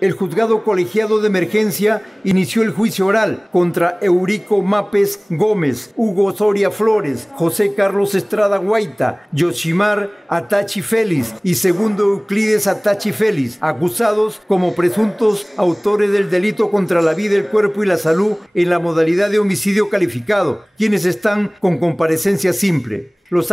el juzgado colegiado de emergencia inició el juicio oral contra Eurico Mapes Gómez, Hugo Soria Flores, José Carlos Estrada Guaita, Yoshimar Atachi Félix y segundo Euclides Atachi Félix, acusados como presuntos autores del delito contra la vida, el cuerpo y la salud en la modalidad de homicidio calificado, quienes están con comparecencia simple. Los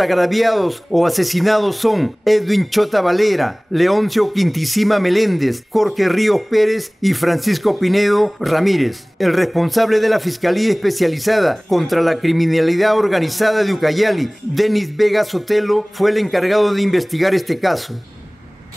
agraviados o asesinados son Edwin Chota Valera, Leoncio Quintisima Meléndez, Jorge Ríos Pérez y Francisco Pinedo Ramírez. El responsable de la Fiscalía Especializada contra la Criminalidad Organizada de Ucayali, Denis Vega Sotelo, fue el encargado de investigar este caso.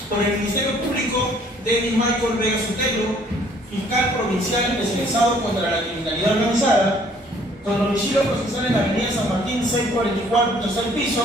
Por el Ministerio Público, Denis Michael fiscal provincial especializado contra la criminalidad organizada, con domicilio procesal en la avenida San Martín 644, tercer piso,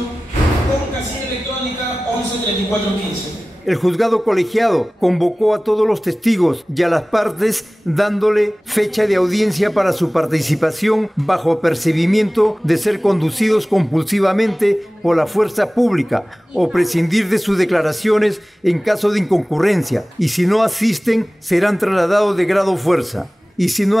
con casilla electrónica 113415. El juzgado colegiado convocó a todos los testigos y a las partes dándole fecha de audiencia para su participación bajo apercibimiento de ser conducidos compulsivamente por la fuerza pública o prescindir de sus declaraciones en caso de inconcurrencia y si no asisten serán trasladados de grado fuerza y si no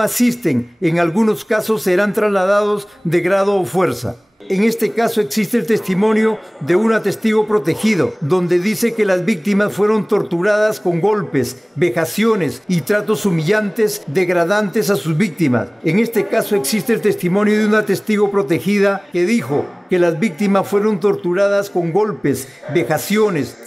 asisten, en algunos casos serán trasladados de grado o fuerza. En este caso existe el testimonio de un testigo protegido, donde dice que las víctimas fueron torturadas con golpes, vejaciones y tratos humillantes, degradantes a sus víctimas. En este caso existe el testimonio de una testigo protegida que dijo que las víctimas fueron torturadas con golpes, vejaciones,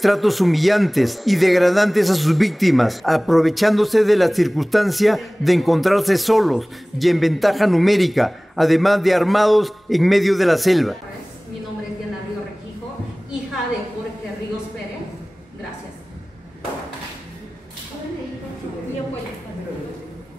tratos humillantes y degradantes a sus víctimas, aprovechándose de la circunstancia de encontrarse solos y en ventaja numérica, además de armados en medio de la selva. Mi nombre es Diana Río Requijo, hija de Jorge Ríos Pérez. Gracias. Mi abuela.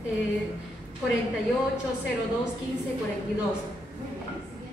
Eh, 4802 1542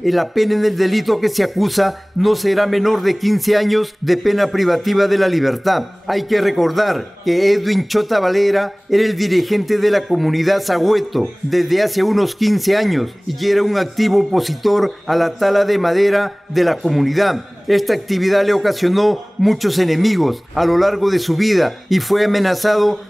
la pena en el delito que se acusa no será menor de 15 años de pena privativa de la libertad. Hay que recordar que Edwin Chota Valera era el dirigente de la comunidad Sagüeto desde hace unos 15 años y era un activo opositor a la tala de madera de la comunidad. Esta actividad le ocasionó muchos enemigos a lo largo de su vida y fue amenazado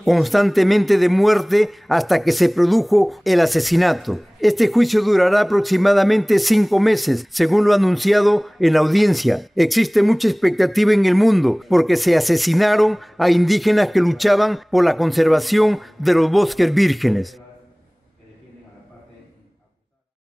constantemente de muerte hasta que se produjo el asesinato. Este juicio durará aproximadamente cinco meses, según lo anunciado en la audiencia. Existe mucha expectativa en el mundo porque se asesinaron a indígenas que luchaban por la conservación de los bosques vírgenes.